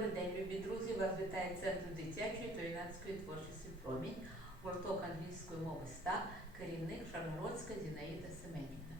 Добрий день, любі друзі! Вас вітає Центр дитячої та юнацької творчості Промінь, гурток англійської мови ста, керівник Шаргородська Зінаїда Семенівна.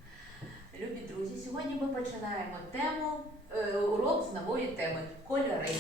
Любі друзі, сьогодні ми починаємо тему, е, урок з нової теми кольори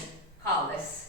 Colors.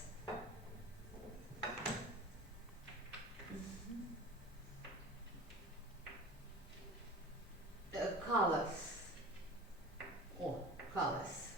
Е, Colors. О, colors.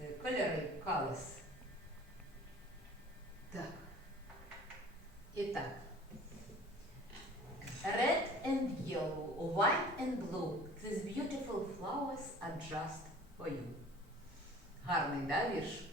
Е, Кольори colors. Так. І так. Red and yellow, white and blue. These beautiful flowers are just for you. Гарний, да, вірш?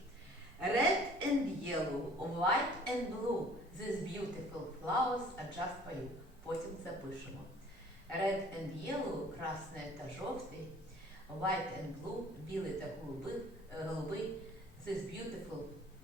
Red and yellow, white and blue. These beautiful flowers are just for you. Потім запишемо. Red and yellow – красне та жовтий. White and blue – білий та голубий. е. These beautiful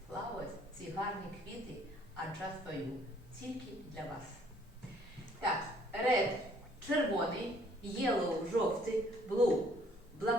flowers – ці гарні квіти are just for you. Тільки для вас. Так, red – червоний, yellow – жовтий,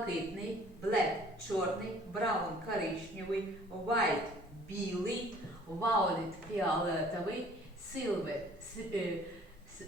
блакитний, black – чорний, brown – коричневий, white – білий, violet – фіолетовий, silver – с- е,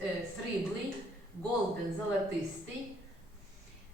е, сріблий, golden – золотистий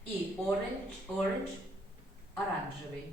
і orange, orange – оранжевий.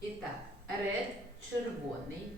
І так, red – червоний.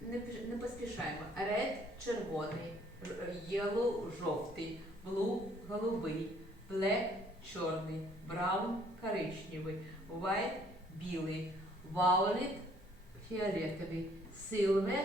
Не, не поспішаємо. Red – червоний, ж- yellow – жовтий, blue – голубий, black – чорний, brown – коричневий, white – білий, violet – фіолетовий, silver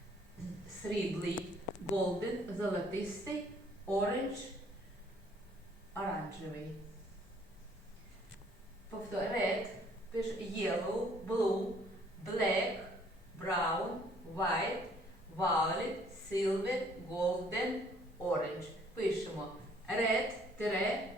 – сріблий, golden – золотистий, orange – оранжевий. Повтор red, yellow, blue, black, brown, white, violet, silver, golden, orange. Пишемо red, тире,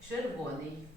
червоний,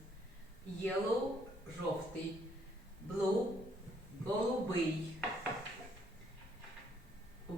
yellow, жовтий, blue, голубий,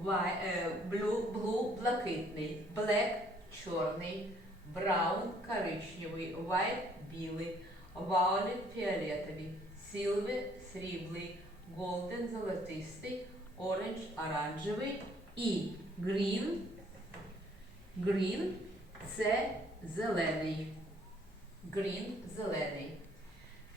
е, blue, blue, блакитний, black, чорний, brown, коричневий, white, білий, violet, фіолетовий, silver, сріблий, golden, золотистий, orange, оранжевий. І green, green – це зелений. Green – зелений.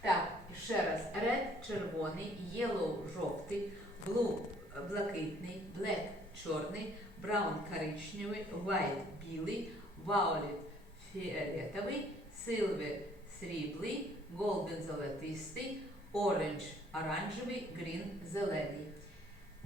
Так, ще раз. Red – червоний, yellow – жовтий, blue – блакитний, black – чорний, brown – коричневий, white – білий, violet – фіолетовий, silver – сріблий, golden – золотистий, orange – оранжевий, green – зелений.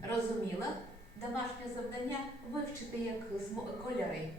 Розуміла? Домашнє завдання вивчити як кольори.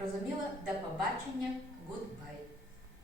Розуміла? До побачення. Goodbye.